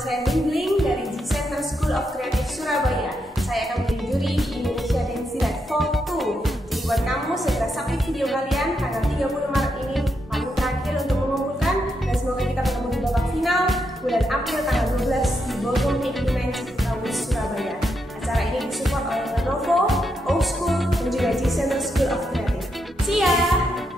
saya Bling dari G Center School of Creative Surabaya. Saya akan menjadi juri di Indonesia Dance Night Fall 2. Jadi buat kamu segera submit video kalian tanggal 30 Maret ini paling terakhir untuk mengumpulkan dan semoga kita bertemu di babak final bulan April tanggal 12 di Bogor